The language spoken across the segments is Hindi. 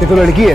ये तो लड़की है।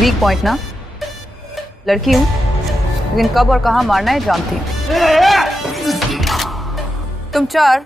वीक पॉइंट ना? लड़की हूँ। लेकिन कब और कहाँ मारना है जानती तुम चार,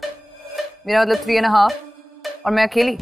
मेरा मतलब थ्री एंड हाफ़ और मैं अकेली।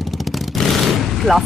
क्लास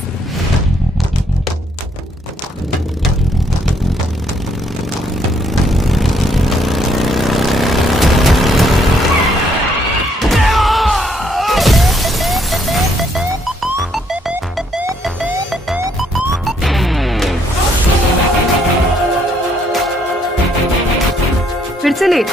से लेट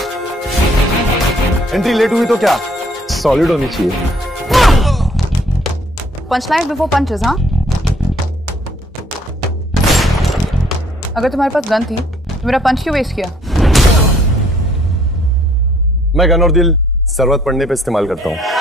एंट्री लेट हुई तो क्या? सॉलिड होनी चाहिए। पंच लाइन बिफोर पंचेस हाँ? अगर तुम्हारे पास गन थी तो मेरा पंच क्यों वेस्ट किया? मैं गन और दिल ज़रूरत पड़ने पे इस्तेमाल करता हूँ।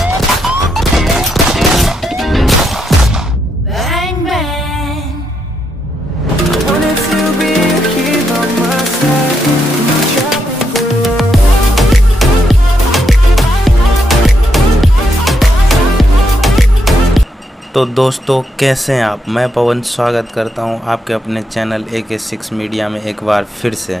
तो दोस्तों, कैसे हैं आप? मैं पवन स्वागत करता हूँ आपके अपने चैनल ए के सिक्स मीडिया में एक बार फिर से।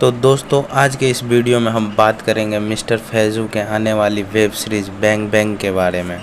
तो दोस्तों, आज के इस वीडियो में हम बात करेंगे मिस्टर फैज़ू के आने वाली वेब सीरीज़ बैंग बैंग के बारे में।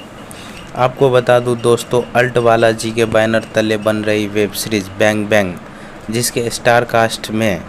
आपको बता दूँ दोस्तों, अल्ट वाला जी के बैनर तले बन रही वेब सीरीज़ बैंग बैंग जिसके स्टार कास्ट में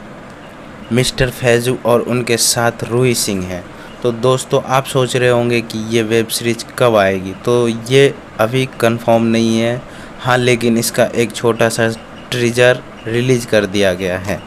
मिस्टर फैज़ू और उनके साथ रूही सिंह हैं। तो दोस्तों, आप सोच रहे होंगे कि ये वेब सीरीज़ कब आएगी। तो ये अभी कंफर्म नहीं है। हाँ लेकिन इसका एक छोटा सा ट्रीजर रिलीज़ कर दिया गया है।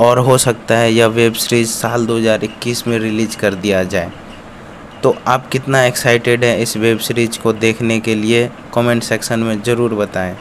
और हो सकता है यह वेब सीरीज़ साल 2021 में रिलीज़ कर दिया जाए। तो आप कितना एक्साइटेड हैं इस वेब सीरीज़ को देखने के लिए, कमेंट सेक्शन में ज़रूर बताएँ।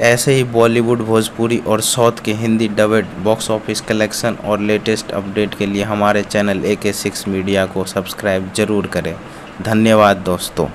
ऐसे ही बॉलीवुड, भोजपुरी और साउथ के Hindi dubbed box office collection और लेटेस्ट अपडेट के लिए हमारे चैनल ए के सिक्स मीडिया को सब्सक्राइब ज़रूर करें। धन्यवाद दोस्तों।